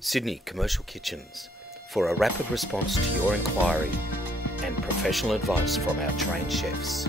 Sydney Commercial Kitchens for a rapid response to your inquiry and professional advice from our trained chefs.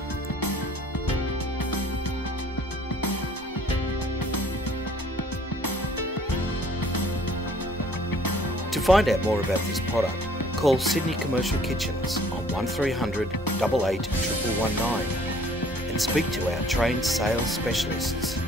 To find out more about this product, call Sydney Commercial Kitchens on 1300 88 1119 and speak to our trained sales specialists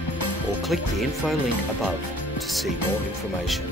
or click the info link above to see more information.